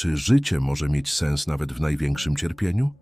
Czy życie może mieć sens nawet w największym cierpieniu?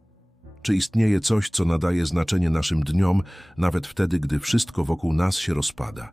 Czy istnieje coś, co nadaje znaczenie naszym dniom, nawet wtedy, gdy wszystko wokół nas się rozpada?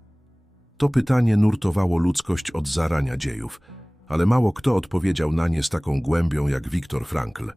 To pytanie nurtowało ludzkość od zarania dziejów, ale mało kto odpowiedział na nie z taką głębią jak Viktor Frankl.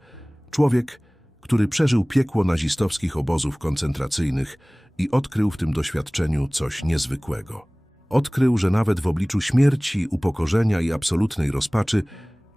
Człowiek, który przeżył piekło nazistowskich obozów koncentracyjnych i odkrył w tym doświadczeniu coś niezwykłego. Odkrył, że nawet w obliczu śmierci, upokorzenia i absolutnej rozpaczy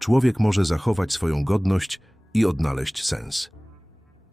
człowiek może zachować swoją godność i odnaleźć sens.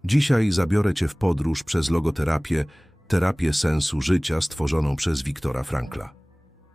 Dzisiaj zabiorę Cię w podróż przez logoterapię, terapię sensu życia stworzoną przez Wiktora Frankla.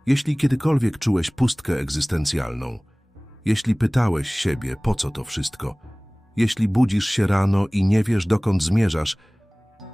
Jeśli kiedykolwiek czułeś pustkę egzystencjalną, jeśli pytałeś siebie, po co to wszystko, jeśli budzisz się rano i nie wiesz, dokąd zmierzasz,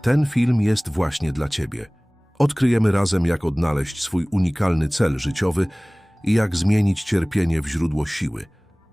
ten film jest właśnie dla Ciebie. Odkryjemy razem, jak odnaleźć swój unikalny cel życiowy i jak zmienić cierpienie w źródło siły.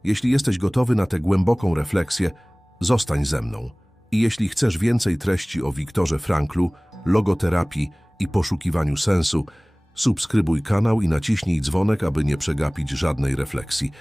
Jeśli jesteś gotowy na tę głęboką refleksję, zostań ze mną. I jeśli chcesz więcej treści o Wiktorze Franklu, logoterapii i poszukiwaniu sensu, subskrybuj kanał i naciśnij dzwonek, aby nie przegapić żadnej refleksji.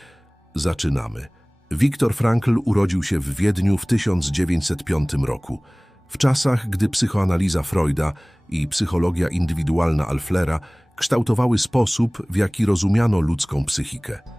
Zaczynamy. Viktor Frankl urodził się w Wiedniu w 1905 roku, w czasach, gdy psychoanaliza Freuda i psychologia indywidualna Alflera kształtowały sposób, w jaki rozumiano ludzką psychikę.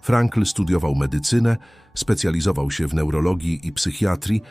Frankl studiował medycynę, specjalizował się w neurologii i psychiatrii,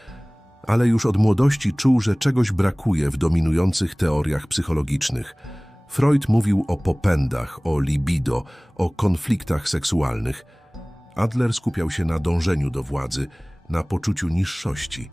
ale już od młodości czuł, że czegoś brakuje w dominujących teoriach psychologicznych. Freud mówił o popędach, o libido, o konfliktach seksualnych. Adler skupiał się na dążeniu do władzy, na poczuciu niższości.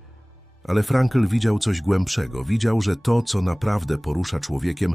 Ale Frankl widział coś głębszego. Widział, że to, co naprawdę porusza człowiekiem,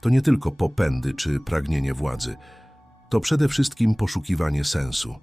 to nie tylko popędy czy pragnienie władzy. To przede wszystkim poszukiwanie sensu.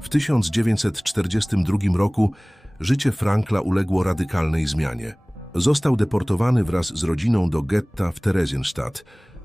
W 1942 roku życie Frankla uległo radykalnej zmianie. Został deportowany wraz z rodziną do getta w Theresienstadt,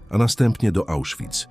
a następnie do Auschwitz.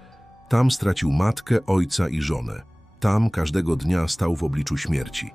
Tam stracił matkę, ojca i żonę. Tam każdego dnia stał w obliczu śmierci.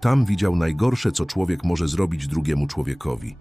Tam widział najgorsze, co człowiek może zrobić drugiemu człowiekowi.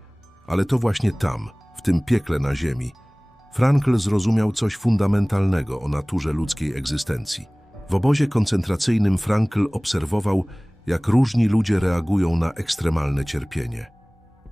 Ale to właśnie tam, w tym piekle na ziemi, Frankl zrozumiał coś fundamentalnego o naturze ludzkiej egzystencji. W obozie koncentracyjnym Frankl obserwował, jak różni ludzie reagują na ekstremalne cierpienie.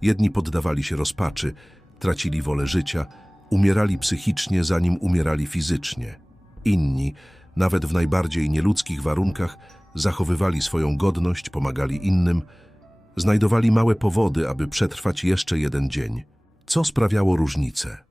Jedni poddawali się rozpaczy, tracili wolę życia, umierali psychicznie, zanim umierali fizycznie. Inni, nawet w najbardziej nieludzkich warunkach, zachowywali swoją godność, pomagali innym, znajdowali małe powody, aby przetrwać jeszcze jeden dzień. Co sprawiało różnicę?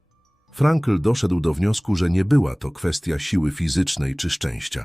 Frankl doszedł do wniosku, że nie była to kwestia siły fizycznej czy szczęścia.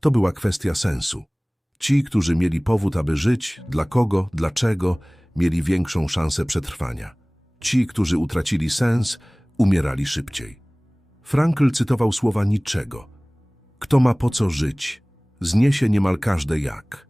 To była kwestia sensu. Ci, którzy mieli powód, aby żyć, dla kogo, dlaczego, mieli większą szansę przetrwania. Ci, którzy utracili sens, umierali szybciej. Frankl cytował słowa niczego. Kto ma po co żyć, zniesie niemal każde jak.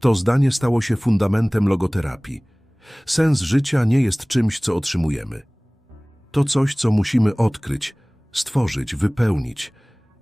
To zdanie stało się fundamentem logoterapii. Sens życia nie jest czymś, co otrzymujemy. To coś, co musimy odkryć, stworzyć, wypełnić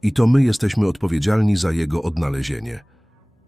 i to my jesteśmy odpowiedzialni za jego odnalezienie.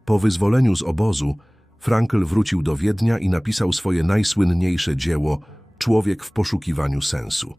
Po wyzwoleniu z obozu Frankl wrócił do Wiednia i napisał swoje najsłynniejsze dzieło Człowiek w poszukiwaniu sensu.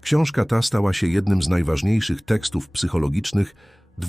Książka ta stała się jednym z najważniejszych tekstów psychologicznych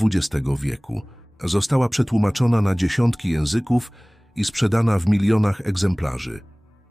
XX wieku. Została przetłumaczona na dziesiątki języków i sprzedana w milionach egzemplarzy.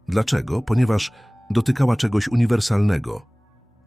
Dlaczego? Ponieważ dotykała czegoś uniwersalnego.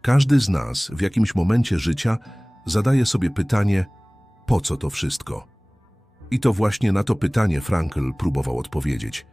Każdy z nas w jakimś momencie życia zadaje sobie pytanie, po co to wszystko? I to właśnie na to pytanie Frankl próbował odpowiedzieć.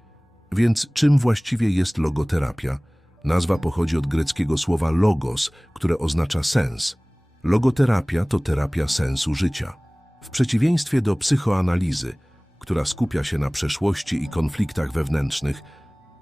Więc czym właściwie jest logoterapia? Nazwa pochodzi od greckiego słowa logos, które oznacza sens. Logoterapia to terapia sensu życia. W przeciwieństwie do psychoanalizy, która skupia się na przeszłości i konfliktach wewnętrznych,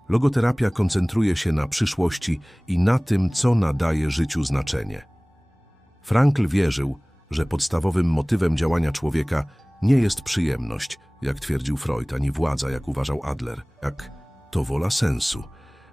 Logoterapia koncentruje się na przyszłości i na tym, co nadaje życiu znaczenie. Frankl wierzył, że podstawowym motywem działania człowieka nie jest przyjemność, jak twierdził Freud, ani władza, jak uważał Adler, jak to wola sensu.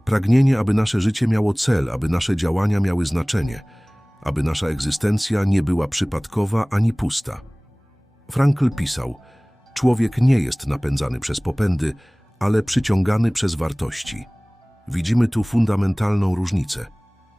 Pragnienie, aby nasze życie miało cel, aby nasze działania miały znaczenie, aby nasza egzystencja nie była przypadkowa ani pusta. Frankl pisał, człowiek nie jest napędzany przez popędy, ale przyciągany przez wartości. Widzimy tu fundamentalną różnicę.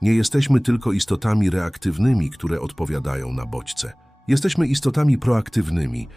Nie jesteśmy tylko istotami reaktywnymi, które odpowiadają na bodźce. Jesteśmy istotami proaktywnymi,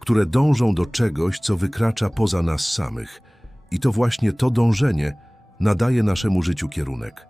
które dążą do czegoś, co wykracza poza nas samych. I to właśnie to dążenie nadaje naszemu życiu kierunek.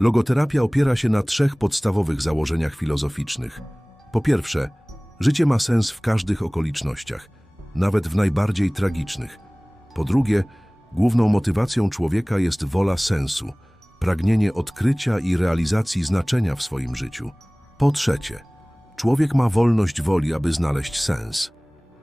Logoterapia opiera się na trzech podstawowych założeniach filozoficznych. Po pierwsze, życie ma sens w każdych okolicznościach, nawet w najbardziej tragicznych. Po drugie, główną motywacją człowieka jest wola sensu, pragnienie odkrycia i realizacji znaczenia w swoim życiu. Po trzecie, człowiek ma wolność woli, aby znaleźć sens.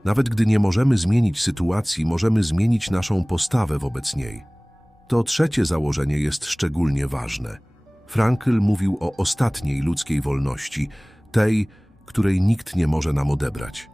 Nawet gdy nie możemy zmienić sytuacji, możemy zmienić naszą postawę wobec niej. To trzecie założenie jest szczególnie ważne. Frankl mówił o ostatniej ludzkiej wolności, tej, której nikt nie może nam odebrać.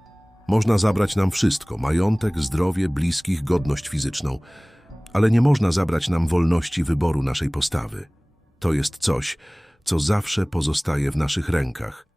Można zabrać nam wszystko majątek, zdrowie, bliskich, godność fizyczną ale nie można zabrać nam wolności wyboru naszej postawy. To jest coś, co zawsze pozostaje w naszych rękach.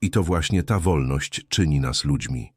I to właśnie ta wolność czyni nas ludźmi.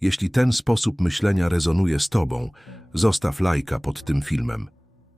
Jeśli ten sposób myślenia rezonuje z Tobą, zostaw lajka pod tym filmem.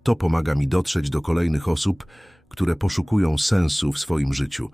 To pomaga mi dotrzeć do kolejnych osób, które poszukują sensu w swoim życiu.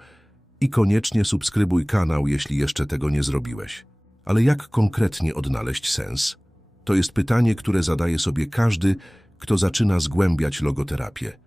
I koniecznie subskrybuj kanał, jeśli jeszcze tego nie zrobiłeś. Ale jak konkretnie odnaleźć sens? To jest pytanie, które zadaje sobie każdy, kto zaczyna zgłębiać logoterapię.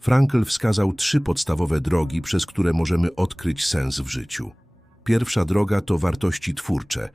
Frankl wskazał trzy podstawowe drogi, przez które możemy odkryć sens w życiu. Pierwsza droga to wartości twórcze,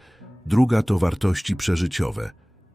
druga to wartości przeżyciowe,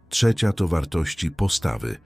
trzecia to wartości postawy.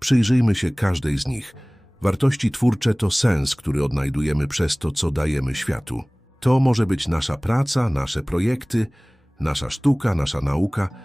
Przyjrzyjmy się każdej z nich. Wartości twórcze to sens, który odnajdujemy przez to, co dajemy światu. To może być nasza praca, nasze projekty, nasza sztuka, nasza nauka –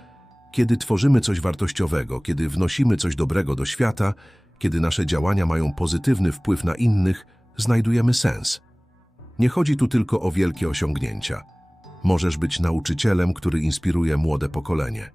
kiedy tworzymy coś wartościowego, kiedy wnosimy coś dobrego do świata, kiedy nasze działania mają pozytywny wpływ na innych, znajdujemy sens. Nie chodzi tu tylko o wielkie osiągnięcia. Możesz być nauczycielem, który inspiruje młode pokolenie.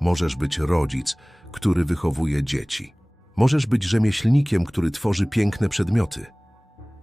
Możesz być rodzic, który wychowuje dzieci. Możesz być rzemieślnikiem, który tworzy piękne przedmioty.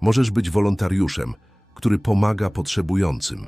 Możesz być wolontariuszem, który pomaga potrzebującym.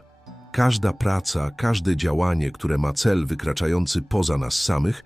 Każda praca, każde działanie, które ma cel wykraczający poza nas samych,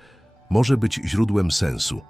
może być źródłem sensu.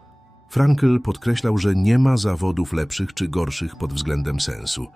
Frankl podkreślał, że nie ma zawodów lepszych czy gorszych pod względem sensu.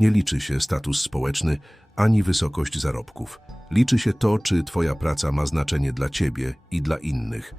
Nie liczy się status społeczny ani wysokość zarobków. Liczy się to, czy Twoja praca ma znaczenie dla Ciebie i dla innych.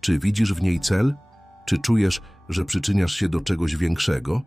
Czy widzisz w niej cel? Czy czujesz, że przyczyniasz się do czegoś większego?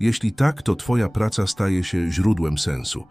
Jeśli tak, to Twoja praca staje się źródłem sensu.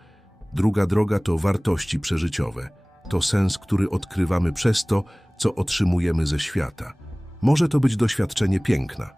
Druga droga to wartości przeżyciowe. To sens, który odkrywamy przez to, co otrzymujemy ze świata. Może to być doświadczenie piękna.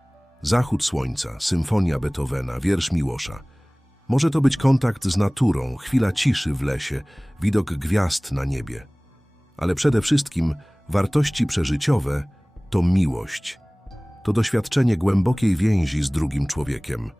Zachód słońca, symfonia Beethovena, wiersz Miłosza. Może to być kontakt z naturą, chwila ciszy w lesie, widok gwiazd na niebie. Ale przede wszystkim wartości przeżyciowe to miłość. To doświadczenie głębokiej więzi z drugim człowiekiem –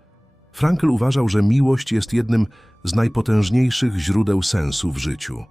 Frankl uważał, że miłość jest jednym z najpotężniejszych źródeł sensu w życiu.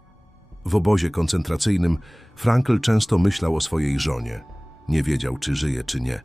W obozie koncentracyjnym Frankl często myślał o swojej żonie. Nie wiedział, czy żyje, czy nie.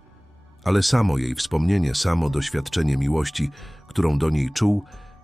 Ale samo jej wspomnienie, samo doświadczenie miłości, którą do niej czuł,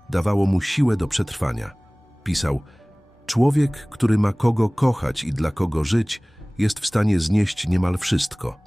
dawało mu siłę do przetrwania. Pisał, człowiek, który ma kogo kochać i dla kogo żyć, jest w stanie znieść niemal wszystko.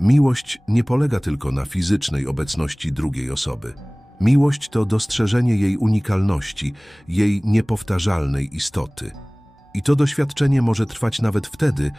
Miłość nie polega tylko na fizycznej obecności drugiej osoby. Miłość to dostrzeżenie jej unikalności, jej niepowtarzalnej istoty. I to doświadczenie może trwać nawet wtedy,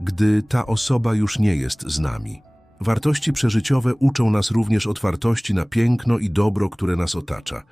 gdy ta osoba już nie jest z nami. Wartości przeżyciowe uczą nas również otwartości na piękno i dobro, które nas otacza.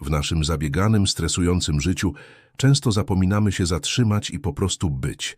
W naszym zabieganym, stresującym życiu często zapominamy się zatrzymać i po prostu być.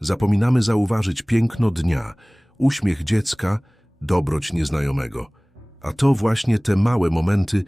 Zapominamy zauważyć piękno dnia, uśmiech dziecka, dobroć nieznajomego – a to właśnie te małe momenty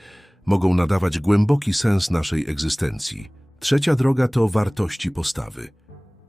mogą nadawać głęboki sens naszej egzystencji. Trzecia droga to wartości postawy.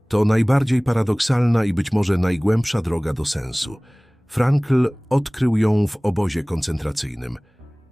To najbardziej paradoksalna i być może najgłębsza droga do sensu. Frankl odkrył ją w obozie koncentracyjnym.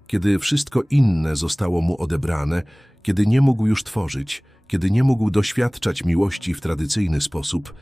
Kiedy wszystko inne zostało mu odebrane, kiedy nie mógł już tworzyć, kiedy nie mógł doświadczać miłości w tradycyjny sposób,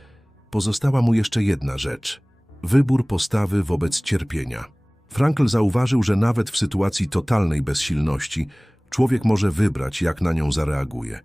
pozostała mu jeszcze jedna rzecz – wybór postawy wobec cierpienia. Frankl zauważył, że nawet w sytuacji totalnej bezsilności człowiek może wybrać, jak na nią zareaguje.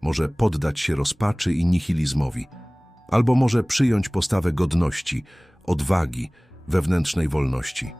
Może poddać się rozpaczy i nihilizmowi, albo może przyjąć postawę godności, odwagi, wewnętrznej wolności.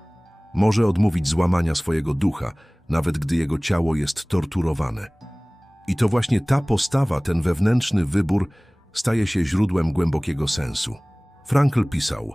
Może odmówić złamania swojego ducha, nawet gdy jego ciało jest torturowane. I to właśnie ta postawa, ten wewnętrzny wybór staje się źródłem głębokiego sensu. Frankl pisał,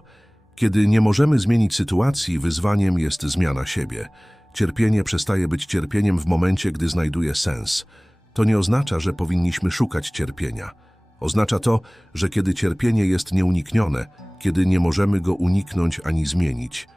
kiedy nie możemy zmienić sytuacji, wyzwaniem jest zmiana siebie. Cierpienie przestaje być cierpieniem w momencie, gdy znajduje sens. To nie oznacza, że powinniśmy szukać cierpienia. Oznacza to, że kiedy cierpienie jest nieuniknione, kiedy nie możemy go uniknąć ani zmienić,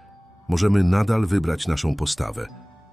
możemy nadal wybrać naszą postawę.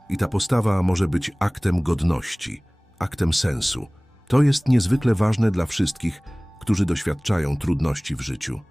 I ta postawa może być aktem godności, aktem sensu. To jest niezwykle ważne dla wszystkich, którzy doświadczają trudności w życiu.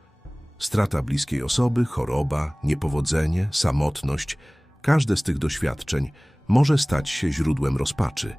Strata bliskiej osoby, choroba, niepowodzenie, samotność każde z tych doświadczeń może stać się źródłem rozpaczy,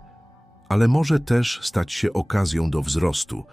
ale może też stać się okazją do wzrostu,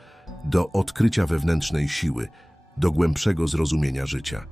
do odkrycia wewnętrznej siły, do głębszego zrozumienia życia.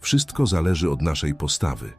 Wszystko zależy od naszej postawy.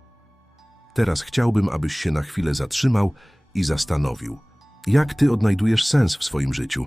Teraz chciałbym, abyś się na chwilę zatrzymał i zastanowił, jak ty odnajdujesz sens w swoim życiu.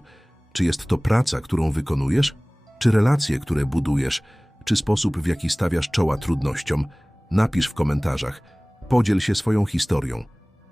Czy jest to praca, którą wykonujesz? Czy relacje, które budujesz? Czy sposób, w jaki stawiasz czoła trudnościom? Napisz w komentarzach. Podziel się swoją historią.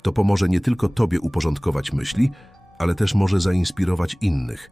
To pomoże nie tylko tobie uporządkować myśli, ale też może zainspirować innych.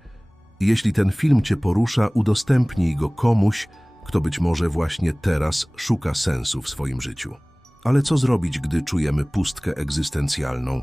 Jeśli ten film cię porusza, udostępnij go komuś, kto być może właśnie teraz szuka sensu w swoim życiu. Ale co zrobić, gdy czujemy pustkę egzystencjalną?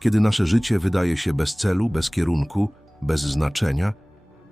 Kiedy nasze życie wydaje się bez celu, bez kierunku, bez znaczenia?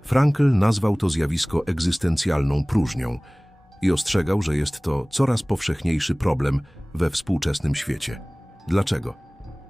Frankl nazwał to zjawisko egzystencjalną próżnią i ostrzegał, że jest to coraz powszechniejszy problem we współczesnym świecie. Dlaczego?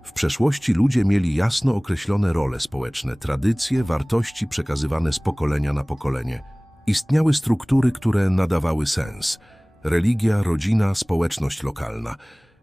W przeszłości ludzie mieli jasno określone role społeczne, tradycje, wartości przekazywane z pokolenia na pokolenie. Istniały struktury, które nadawały sens. Religia, rodzina, społeczność lokalna.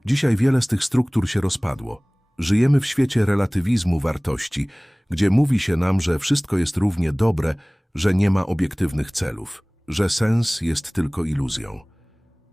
Dzisiaj wiele z tych struktur się rozpadło. Żyjemy w świecie relatywizmu wartości, gdzie mówi się nam, że wszystko jest równie dobre, że nie ma obiektywnych celów, że sens jest tylko iluzją.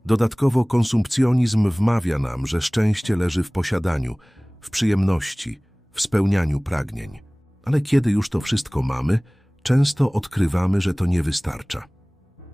Dodatkowo konsumpcjonizm wmawia nam, że szczęście leży w posiadaniu, w przyjemności, w spełnianiu pragnień. Ale kiedy już to wszystko mamy, często odkrywamy, że to nie wystarcza,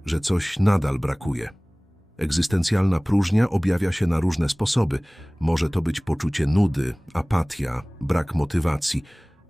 że coś nadal brakuje. Egzystencjalna próżnia objawia się na różne sposoby. Może to być poczucie nudy, apatia, brak motywacji.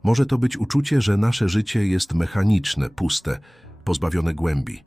Może to być uczucie, że nasze życie jest mechaniczne, puste, pozbawione głębi.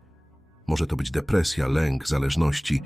Może to być depresja, lęk, zależności,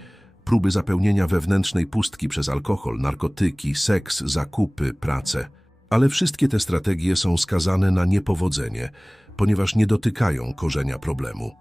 próby zapełnienia wewnętrznej pustki przez alkohol, narkotyki, seks, zakupy, pracę. Ale wszystkie te strategie są skazane na niepowodzenie, ponieważ nie dotykają korzenia problemu.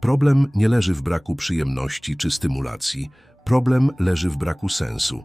Problem nie leży w braku przyjemności czy stymulacji, problem leży w braku sensu.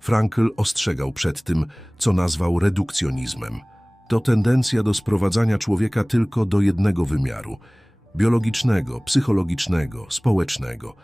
Frankl ostrzegał przed tym, co nazwał redukcjonizmem. To tendencja do sprowadzania człowieka tylko do jednego wymiaru biologicznego, psychologicznego, społecznego.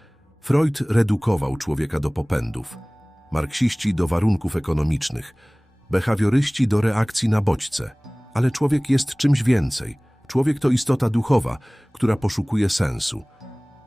Freud redukował człowieka do popędów, marksiści do warunków ekonomicznych, behawioryści do reakcji na bodźce. Ale człowiek jest czymś więcej. Człowiek to istota duchowa, która poszukuje sensu.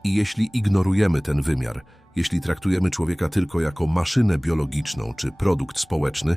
I jeśli ignorujemy ten wymiar, jeśli traktujemy człowieka tylko jako maszynę biologiczną czy produkt społeczny,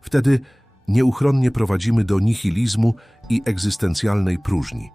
wtedy nieuchronnie prowadzimy do nihilizmu i egzystencjalnej próżni.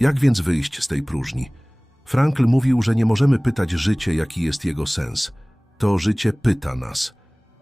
Jak więc wyjść z tej próżni? Frankl mówił, że nie możemy pytać życie, jaki jest jego sens. To życie pyta nas.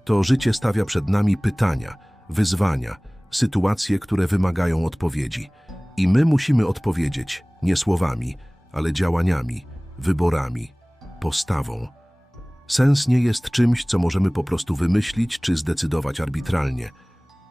To życie stawia przed nami pytania, wyzwania, sytuacje, które wymagają odpowiedzi. I my musimy odpowiedzieć nie słowami, ale działaniami, wyborami, postawą. Sens nie jest czymś, co możemy po prostu wymyślić czy zdecydować arbitralnie.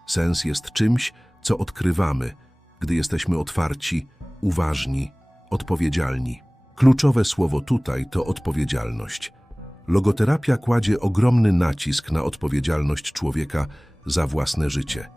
Sens jest czymś, co odkrywamy, gdy jesteśmy otwarci, uważni, odpowiedzialni. Kluczowe słowo tutaj to odpowiedzialność. Logoterapia kładzie ogromny nacisk na odpowiedzialność człowieka za własne życie.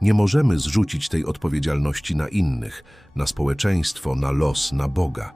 Nie możemy zrzucić tej odpowiedzialności na innych, na społeczeństwo, na los, na Boga.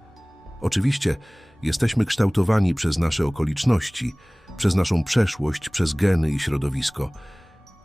Oczywiście jesteśmy kształtowani przez nasze okoliczności, przez naszą przeszłość, przez geny i środowisko,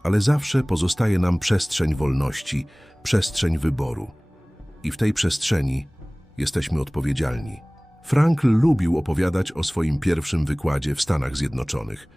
ale zawsze pozostaje nam przestrzeń wolności, przestrzeń wyboru. I w tej przestrzeni jesteśmy odpowiedzialni. Frankl lubił opowiadać o swoim pierwszym wykładzie w Stanach Zjednoczonych.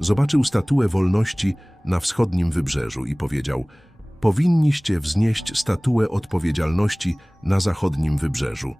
Zobaczył statuę wolności na wschodnim wybrzeżu i powiedział Powinniście wznieść statuę odpowiedzialności na zachodnim wybrzeżu.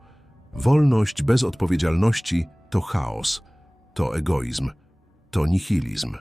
Wolność bez odpowiedzialności to chaos, to egoizm, to nihilizm.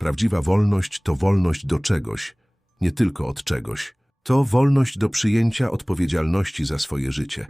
Prawdziwa wolność to wolność do czegoś, nie tylko od czegoś. To wolność do przyjęcia odpowiedzialności za swoje życie,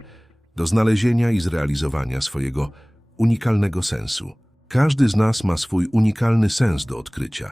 do znalezienia i zrealizowania swojego unikalnego sensu. Każdy z nas ma swój unikalny sens do odkrycia.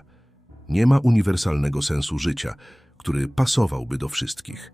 Nie ma uniwersalnego sensu życia, który pasowałby do wszystkich.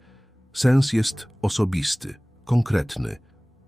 Sens jest osobisty, konkretny,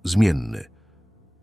zmienny.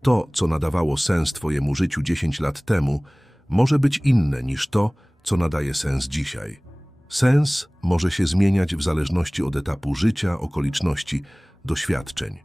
To, co nadawało sens Twojemu życiu 10 lat temu, może być inne niż to, co nadaje sens dzisiaj. Sens może się zmieniać w zależności od etapu życia, okoliczności, doświadczeń.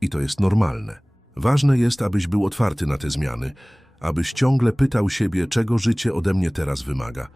I to jest normalne. Ważne jest, abyś był otwarty na te zmiany, abyś ciągle pytał siebie, czego życie ode mnie teraz wymaga.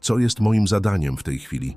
Co jest moim zadaniem w tej chwili?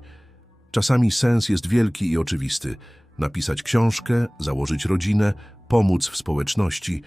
Czasami sens jest wielki i oczywisty. Napisać książkę, założyć rodzinę, pomóc w społeczności,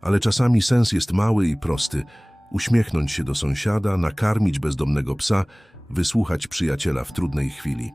ale czasami sens jest mały i prosty. Uśmiechnąć się do sąsiada, nakarmić bezdomnego psa, wysłuchać przyjaciela w trudnej chwili.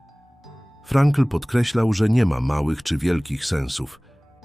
Frankl podkreślał, że nie ma małych czy wielkich sensów.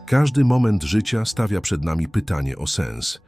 Każdy moment życia stawia przed nami pytanie o sens.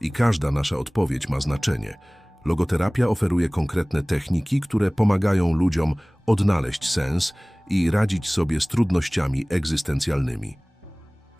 I każda nasza odpowiedź ma znaczenie. Logoterapia oferuje konkretne techniki, które pomagają ludziom odnaleźć sens i radzić sobie z trudnościami egzystencjalnymi.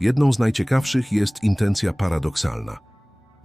Jedną z najciekawszych jest intencja paradoksalna.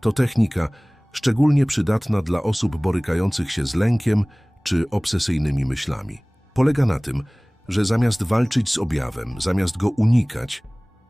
To technika szczególnie przydatna dla osób borykających się z lękiem czy obsesyjnymi myślami. Polega na tym, że zamiast walczyć z objawem, zamiast go unikać,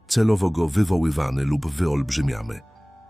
celowo go wywoływamy lub wyolbrzymiamy.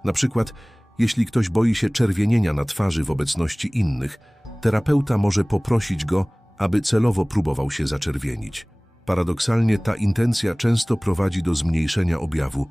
Na przykład, jeśli ktoś boi się czerwienienia na twarzy w obecności innych, terapeuta może poprosić go, aby celowo próbował się zaczerwienić. Paradoksalnie ta intencja często prowadzi do zmniejszenia objawu,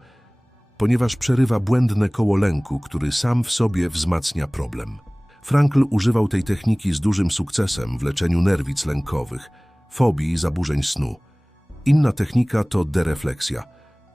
ponieważ przerywa błędne koło lęku, który sam w sobie wzmacnia problem. Frankl używał tej techniki z dużym sukcesem w leczeniu nerwic lękowych, fobii i zaburzeń snu. Inna technika to derefleksja.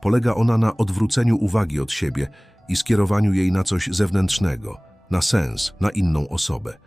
Polega ona na odwróceniu uwagi od siebie i skierowaniu jej na coś zewnętrznego, na sens, na inną osobę.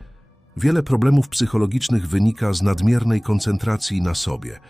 Wiele problemów psychologicznych wynika z nadmiernej koncentracji na sobie,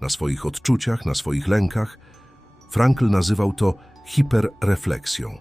na swoich odczuciach, na swoich lękach. Frankl nazywał to hiperrefleksją.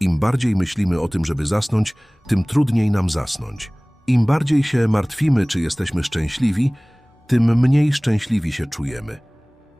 Im bardziej myślimy o tym, żeby zasnąć, tym trudniej nam zasnąć. Im bardziej się martwimy, czy jesteśmy szczęśliwi, tym mniej szczęśliwi się czujemy.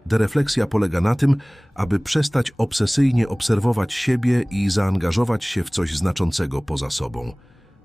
Derefleksja polega na tym, aby przestać obsesyjnie obserwować siebie i zaangażować się w coś znaczącego poza sobą.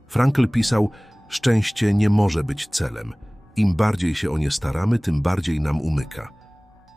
Frankl pisał, szczęście nie może być celem. Im bardziej się o nie staramy, tym bardziej nam umyka.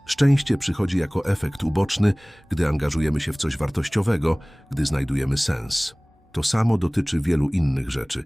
Szczęście przychodzi jako efekt uboczny, gdy angażujemy się w coś wartościowego, gdy znajdujemy sens. To samo dotyczy wielu innych rzeczy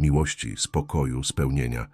miłości, spokoju, spełnienia.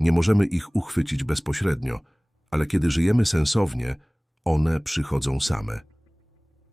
Nie możemy ich uchwycić bezpośrednio, ale kiedy żyjemy sensownie, one przychodzą same.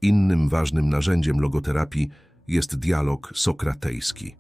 Innym ważnym narzędziem logoterapii jest dialog sokratejski.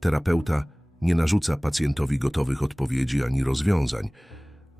Terapeuta nie narzuca pacjentowi gotowych odpowiedzi ani rozwiązań.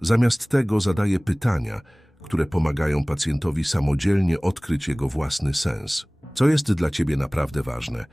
Zamiast tego zadaje pytania, które pomagają pacjentowi samodzielnie odkryć jego własny sens. Co jest dla ciebie naprawdę ważne?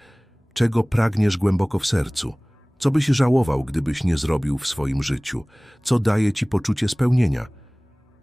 Czego pragniesz głęboko w sercu? Co byś żałował, gdybyś nie zrobił w swoim życiu? Co daje ci poczucie spełnienia?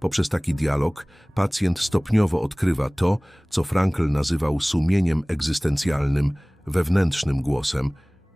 Poprzez taki dialog pacjent stopniowo odkrywa to, co Frankl nazywał sumieniem egzystencjalnym, wewnętrznym głosem,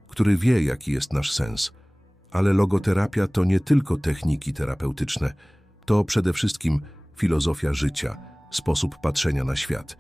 który wie, jaki jest nasz sens. Ale logoterapia to nie tylko techniki terapeutyczne, to przede wszystkim filozofia życia, sposób patrzenia na świat.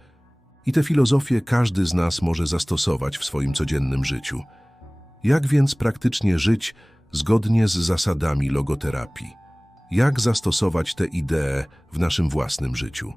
I tę filozofię każdy z nas może zastosować w swoim codziennym życiu. Jak więc praktycznie żyć zgodnie z zasadami logoterapii? Jak zastosować te idee w naszym własnym życiu?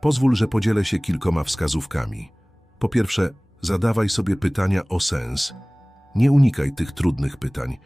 Pozwól, że podzielę się kilkoma wskazówkami. Po pierwsze, zadawaj sobie pytania o sens. Nie unikaj tych trudnych pytań.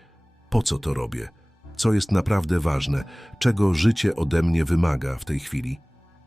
Po co to robię? Co jest naprawdę ważne? Czego życie ode mnie wymaga w tej chwili?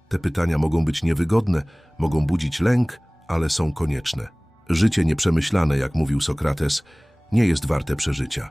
Te pytania mogą być niewygodne, mogą budzić lęk, ale są konieczne. Życie nieprzemyślane, jak mówił Sokrates, nie jest warte przeżycia.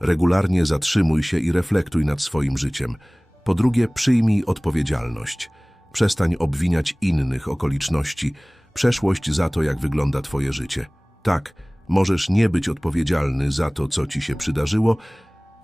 Regularnie zatrzymuj się i reflektuj nad swoim życiem. Po drugie, przyjmij odpowiedzialność. Przestań obwiniać innych okoliczności, przeszłość za to, jak wygląda twoje życie. Tak, możesz nie być odpowiedzialny za to, co ci się przydarzyło,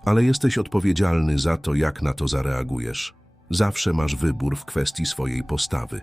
ale jesteś odpowiedzialny za to, jak na to zareagujesz. Zawsze masz wybór w kwestii swojej postawy.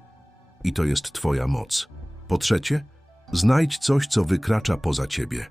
I to jest twoja moc. Po trzecie, znajdź coś, co wykracza poza ciebie.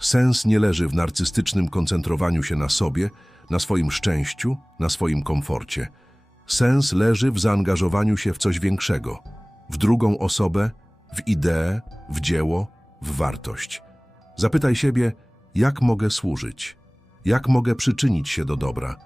Sens nie leży w narcystycznym koncentrowaniu się na sobie, na swoim szczęściu, na swoim komforcie. Sens leży w zaangażowaniu się w coś większego, w drugą osobę, w ideę, w dzieło, w wartość. Zapytaj siebie, jak mogę służyć, jak mogę przyczynić się do dobra.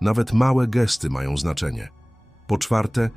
Nawet małe gesty mają znaczenie. Po czwarte,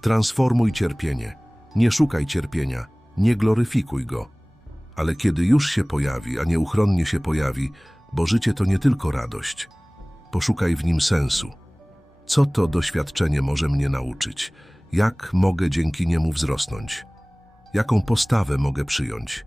transformuj cierpienie. Nie szukaj cierpienia, nie gloryfikuj go. Ale kiedy już się pojawi, a nieuchronnie się pojawi, bo życie to nie tylko radość, poszukaj w nim sensu. Co to doświadczenie może mnie nauczyć? Jak mogę dzięki niemu wzrosnąć? Jaką postawę mogę przyjąć?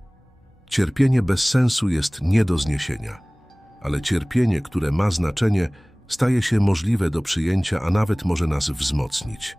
Cierpienie bez sensu jest nie do zniesienia, ale cierpienie, które ma znaczenie, staje się możliwe do przyjęcia, a nawet może nas wzmocnić.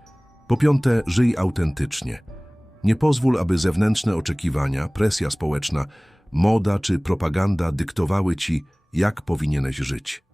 Po piąte, żyj autentycznie. Nie pozwól, aby zewnętrzne oczekiwania, presja społeczna, moda czy propaganda dyktowały ci, jak powinieneś żyć.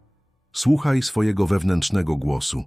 Słuchaj swojego wewnętrznego głosu.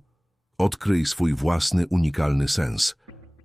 Odkryj swój własny, unikalny sens.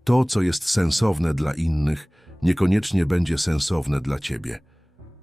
To, co jest sensowne dla innych, niekoniecznie będzie sensowne dla ciebie.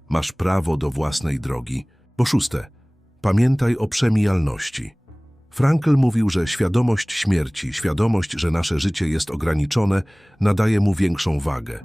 Masz prawo do własnej drogi. Po szóste, pamiętaj o przemijalności. Frankl mówił, że świadomość śmierci, świadomość, że nasze życie jest ograniczone, nadaje mu większą wagę.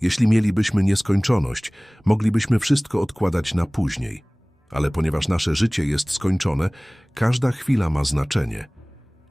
Jeśli mielibyśmy nieskończoność, moglibyśmy wszystko odkładać na później. Ale ponieważ nasze życie jest skończone, każda chwila ma znaczenie.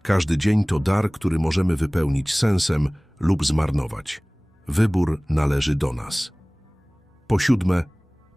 Każdy dzień to dar, który możemy wypełnić sensem lub zmarnować. Wybór należy do nas. Po siódme,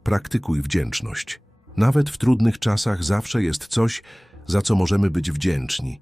praktykuj wdzięczność. Nawet w trudnych czasach zawsze jest coś, za co możemy być wdzięczni.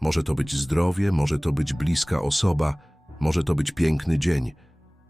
Może to być zdrowie, może to być bliska osoba, może to być piękny dzień,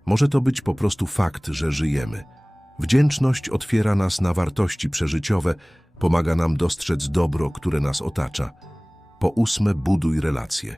może to być po prostu fakt, że żyjemy. Wdzięczność otwiera nas na wartości przeżyciowe, pomaga nam dostrzec dobro, które nas otacza. Po ósme, buduj relacje.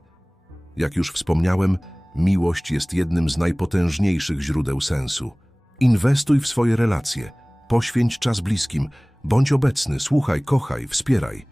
Jak już wspomniałem, miłość jest jednym z najpotężniejszych źródeł sensu. Inwestuj w swoje relacje, poświęć czas bliskim, bądź obecny, słuchaj, kochaj, wspieraj.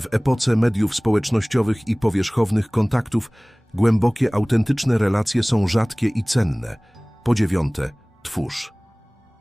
W epoce mediów społecznościowych i powierzchownych kontaktów głębokie, autentyczne relacje są rzadkie i cenne. Po dziewiąte, twórz.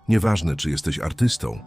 Nieważne, czy jesteś artystą,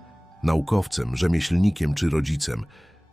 naukowcem, rzemieślnikiem czy rodzicem,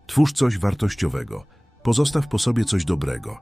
twórz coś wartościowego. Pozostaw po sobie coś dobrego.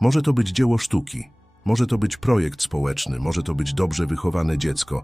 Może to być dzieło sztuki, może to być projekt społeczny, może to być dobrze wychowane dziecko,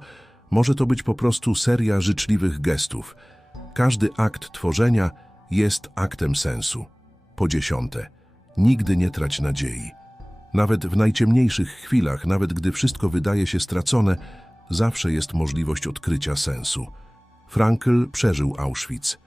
może to być po prostu seria życzliwych gestów. Każdy akt tworzenia jest aktem sensu. Po dziesiąte, nigdy nie trać nadziei. Nawet w najciemniejszych chwilach, nawet gdy wszystko wydaje się stracone, zawsze jest możliwość odkrycia sensu. Frankl przeżył Auschwitz.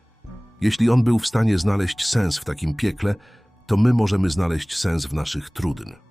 Jeśli on był w stanie znaleźć sens w takim piekle, to my możemy znaleźć sens w naszych trudnych.